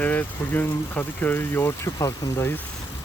Evet bugün Kadıköy Yoğurtçu Parkı'ndayız.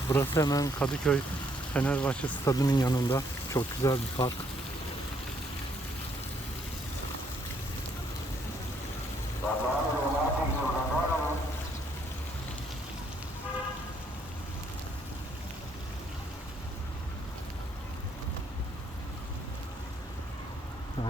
Burası hemen Kadıköy Fenerbahçe Stadı'nın yanında. Çok güzel bir park.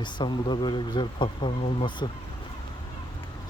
İstanbul'da böyle güzel parkların olması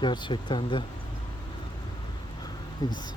gerçekten de ins-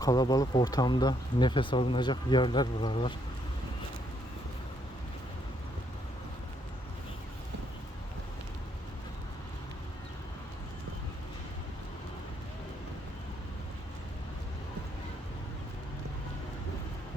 kalabalık ortamda nefes alınacak yerler buralar.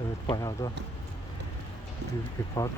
Evet bayağı da büyük bir park.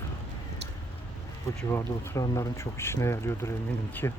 Bu civarda oturanların çok işine yarıyordur eminim ki.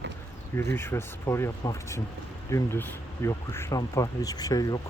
Yürüyüş ve spor yapmak için dümdüz yokuş, rampa hiçbir şey yok.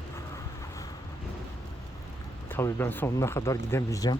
Tabii ben sonuna kadar gidemeyeceğim.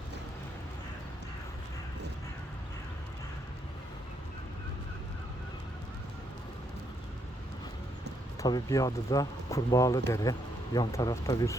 Tabii bir adı da Kurbağalı Dere. Yan tarafta bir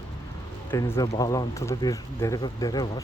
denize bağlantılı bir dere, dere var.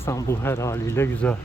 İstanbul her haliyle güzel.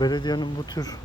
Belediyenin bu tür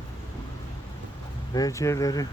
VC'leri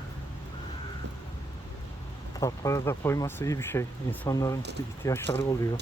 parklara da koyması iyi bir şey. İnsanların ihtiyaçları oluyor.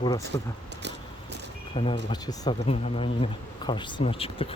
Burası da Fenerbahçe stadının hemen yine karşısına çıktık.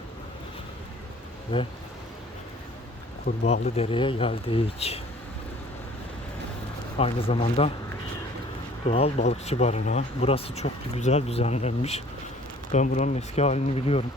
Ve Kurbağalı Dere'ye geldik. Aynı zamanda doğal balıkçı barınağı. Burası çok güzel düzenlenmiş. Ben buranın eski halini biliyorum.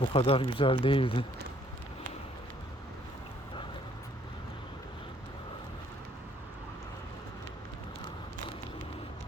Bu kadar güzel değildi.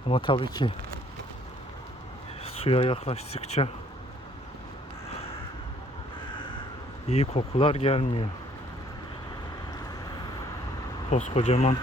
Ama tabii ki suya yaklaştıkça iyi kokular gelmiyor. Koskocaman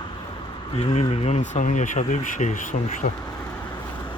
20 milyon insanın yaşadığı bir şehir sonuçta.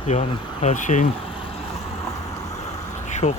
Yani her şeyin çok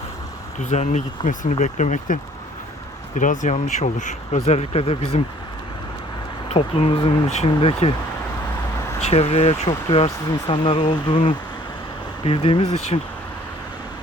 düzenli gitmesini beklemekte biraz yanlış olur. Özellikle de bizim toplumumuzun içindeki çevreye çok duyarsız insanlar olduğunu bildiğimiz için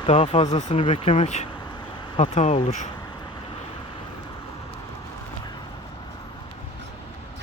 daha fazlasını beklemek hata olur.